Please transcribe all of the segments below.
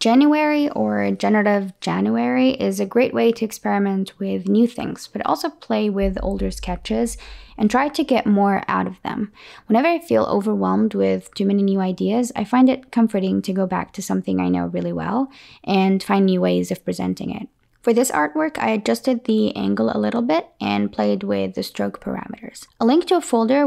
Genuary or generative January is a great way to experiment with new things, but also play with older sketches and try to get more out of them. Whenever I feel overwhelmed with too many new ideas, I find it comforting to go back to something I know really well and find new ways of presenting it. For this artwork, I adjusted the angle a little bit and played with the stroke parameters. A link to a folder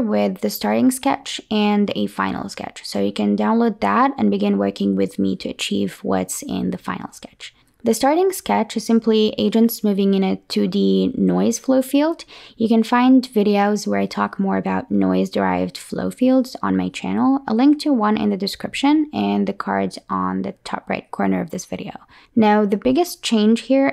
with the starting sketch and a final sketch, so you can download that and begin working with me to achieve what's in the final sketch. The starting sketch is simply agents moving in a 2D noise flow field. You can find videos where I talk more about noise-derived flow fields on my channel, a link to one in the description and the cards on the top right corner of this video. Now, the biggest change here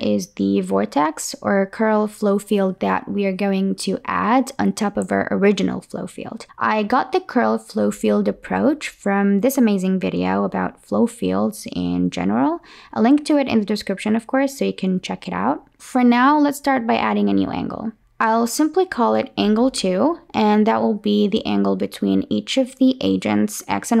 is the vortex or curl flow field that we are going to add on top of our original flow field. I got the curl flow field approach from this amazing video about flow fields in general. A link to it in the description, of course, so you can check it out. For now, let's start by adding a new angle. I'll simply call it angle 2, and that will be the angle between each of the agent's x and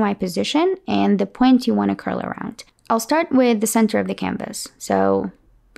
y position and the point you want to curl around. I'll start with the center of the canvas, so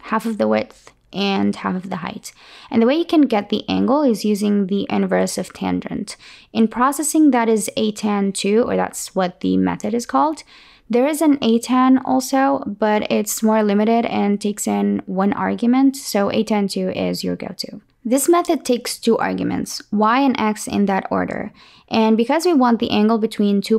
half of the width and half of the height. And the way you can get the angle is using the inverse of tangent. In processing, that is atan 2, or that's what the method is called. There is an atan also, but it's more limited and takes in one argument, so atan2 is your go-to. This method takes two arguments, y and x in that order. And because we want the angle between two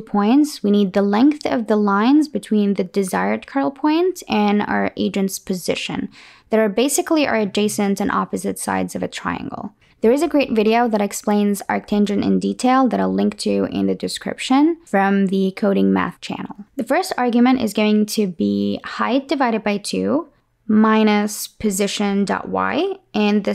points, we need the length of the lines between the desired curl point and our agent's position that are basically our adjacent and opposite sides of a triangle. There is a great video that explains arctangent in detail that I'll link to in the description from the Coding Math channel. The first argument is going to be height divided by 2 minus position.y, and the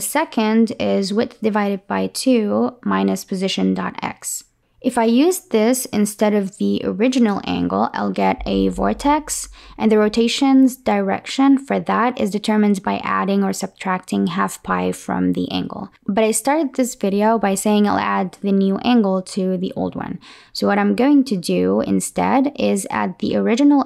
second is width divided by 2 minus position.x. If I use this instead of the original angle, I'll get a vortex, and the rotation's direction for that is determined by adding or subtracting half pi from the angle. But I started this video by saying I'll add the new angle to the old one. So what I'm going to do instead is add the original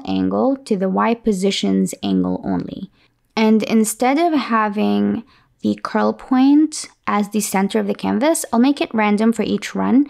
angle to the y position's angle only. And instead of having the curl point as the center of the canvas, I'll make it random for each run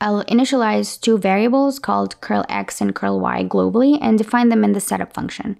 I'll initialize two variables called curl x and curl y globally and define them in the setup function.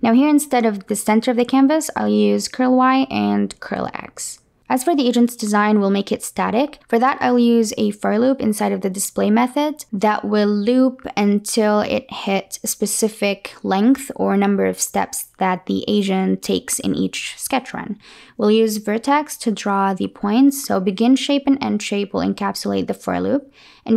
Now here instead of the center of the canvas, I'll use curl y and curl x. As for the agent's design, we'll make it static. For that, I'll use a for loop inside of the display method that will loop until it hits a specific length or number of steps that the agent takes in each sketch run. We'll use vertex to draw the points, so begin shape and end shape will encapsulate the for loop. And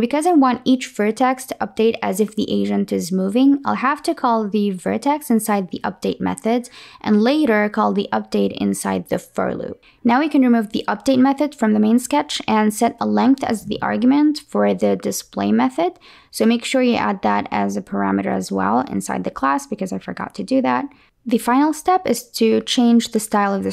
because I want each vertex to update as if the agent is moving, I'll have to call the vertex inside the update method and later call the update inside the for loop. Now we can remove the update method from the main sketch and set a length as the argument for the display method. So make sure you add that as a parameter as well inside the class because I forgot to do that. The final step is to change the style of the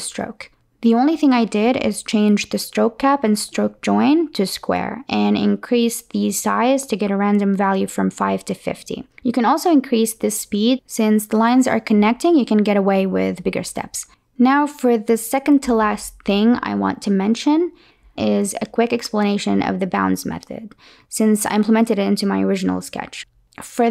stroke. The only thing I did is change the stroke cap and stroke join to square and increase the size to get a random value from 5 to 50. You can also increase the speed since the lines are connecting, you can get away with bigger steps. Now for the second to last thing I want to mention is a quick explanation of the bounds method since I implemented it into my original sketch. For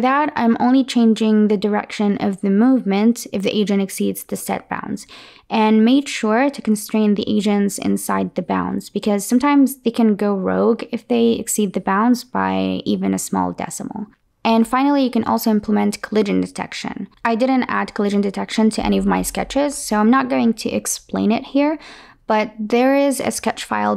that, I'm only changing the direction of the movement if the agent exceeds the set bounds, and made sure to constrain the agents inside the bounds because sometimes they can go rogue if they exceed the bounds by even a small decimal. And finally, you can also implement collision detection. I didn't add collision detection to any of my sketches, so I'm not going to explain it here, but there is a sketch file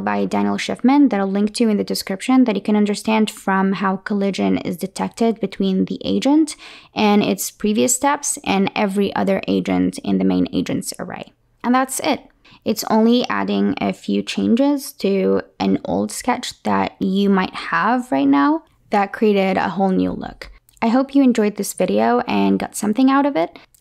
by Daniel Shiffman that I'll link to in the description that you can understand from how collision is detected between the agent and its previous steps and every other agent in the main agents array. And that's it. It's only adding a few changes to an old sketch that you might have right now that created a whole new look. I hope you enjoyed this video and got something out of it,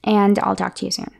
and I'll talk to you soon.